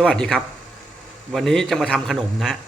สวัสดีครับ วันนี้จะมาทำขนมนะ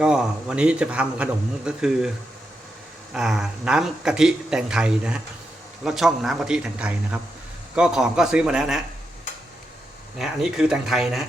ก็วันนี้จะทำขนมก็คืออ่าน้ำกะทิแตงไทยนะฮะรสช่องน้ำกะทิแตงไทยนะครับ ก็ของก็ซื้อมาแล้วนะฮะนะอันนี้คือแตงไทยนะฮะ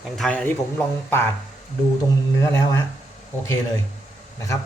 แตงไทยอันนี้ผมลองปาดดูตรงเนื้อแล้วฮะโอเคเลยนะครับ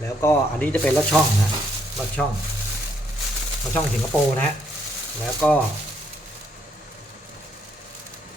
แล้วก็อันนี้จะเป็นรสช่องนะรสช่องรสช่องสิงคโปร์นะฮะแล้วก็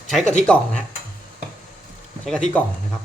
ใช้กะทิกล่องนะฮะใช้กะทิกล่องนะครับ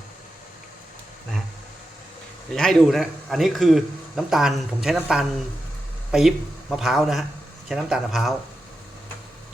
นะฮะเดี๋ยวจะให้ดูนะ อันนี้คือน้ำตาลผมใช้น้ำตาลปี๊บมะพร้าวนะฮะใช้น้ำตาลมะพร้าว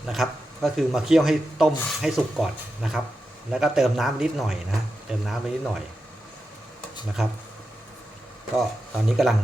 นะครับ ก็คือมาเคี่ยวให้ต้มให้สุกก่อนนะครับ แล้วก็เติมน้ำนิดหน่อยนะเติมน้ำไปนิดหน่อยนะครับ ก็ตอนนี้กำลัง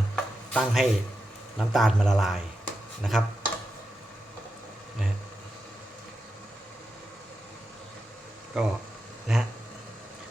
ตั้งให้น้ำตาลมาละลายนะครับนะฮะ ก็นะฮะ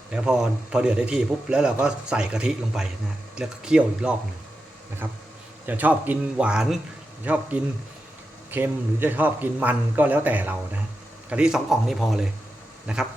แล้วพอพอเดือดได้ที่ปุ๊บแล้วเราก็ใส่กะทิลงไปนะฮะแล้วก็เคี่ยวอีกรอบหนึ่งนะครับ จะชอบกินหวาน ชอบกินเค็มหรือจะชอบกินมันก็แล้วแต่เรานะกะทิสองกล่องนี่พอเลยนะครับ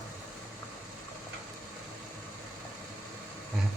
นะฮะ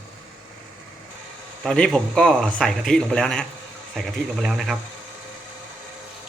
ตอนนี้ผมก็ใส่กะทิลงไปแล้วนะฮะใส่กะทิลงไปแล้วนะครับ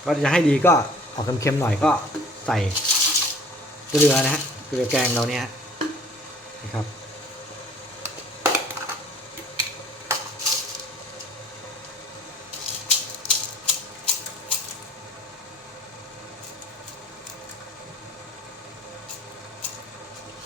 ก็จะให้ดีก็ออกเค็มๆหน่อยก็ใส่เกลือนะฮะ เกลือแกงเราเนี่ยนะครับ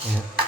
น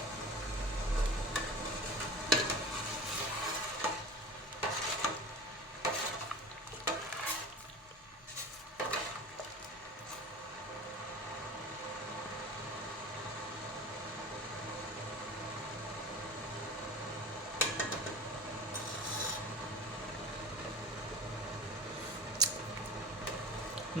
โ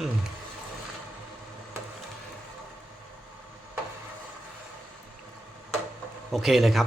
อเคเลยครับ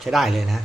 ใช้ได้เลยนะ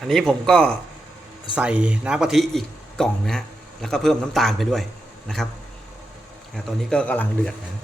อันนี้ผมก็ใส่น้ำกะทิอีกกล่องนะฮะ แล้วก็เพิ่มน้ำตาลไปด้วยนะครับ ตัวนี้ก็กำลังเดือดนะ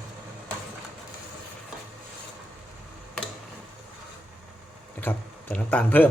นะครับแต่น้ำตาลเพิ่ม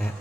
นะ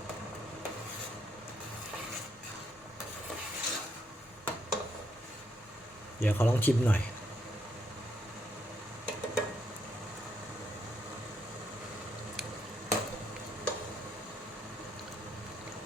เดี๋ยวเขาลองชิมหน่อย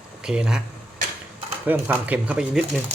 โอเคนะ เพิ่มความเค็มเข้าไปอีกนิดนึง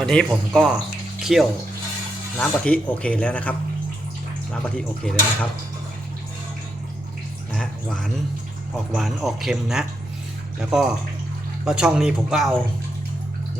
ตอนนี้ผมก็เคี่ยวน้ำกะทิโอเคแล้วนะครับ น้ำกะทิโอเคแล้วนะครับนะฮะหวานออกหวานออกเค็มนะ แล้วก็ก็ช่องนี้ผมก็เอา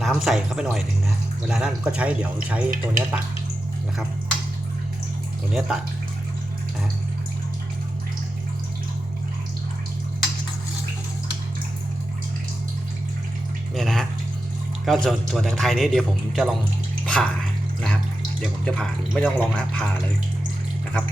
น้ำใส่เข้าไปหน่อยหนึ่งนะ เวลานั้นก็ใช้เดี๋ยวใช้ตัวเนี้ยตัดนะครับ ตัวเนี้ยตัดนะฮะเนี่ยนะฮะ ก็ส่วนส่วนทางไทยนี้เดี๋ยวผมจะลองผ่านะครับ เดี๋ยวผมจะผ่าดูไม่ต้องลองนะผ่าเลยนะครับ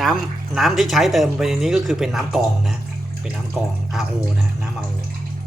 น้ำน้ำที่ใช้เติมไปในนี้ก็คือเป็นน้ำกองนะ เป็นน้ำกอง RO นะน้ำ RO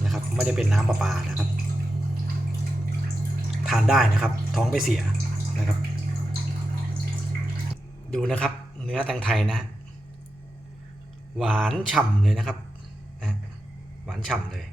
นะครับ ไม่ได้เป็นน้ำประปานะครับ ทานได้นะครับ ท้องไม่เสียนะครับ ดูนะครับ เนื้อแตงไทยนะ หวานฉ่ำเลยนะครับนะหวานฉ่ำเลย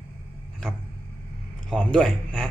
หอมด้วยนะฮะ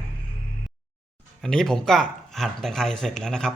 อันนี้ผมก็หั่นแตงไทยเสร็จแล้วนะครับ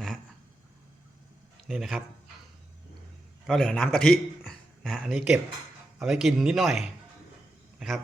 นะฮะนี่นะครับ ก็เหลือน้ำกะทินะฮะอันนี้เก็บเอาไว้กินนิดหน่อยนะครับ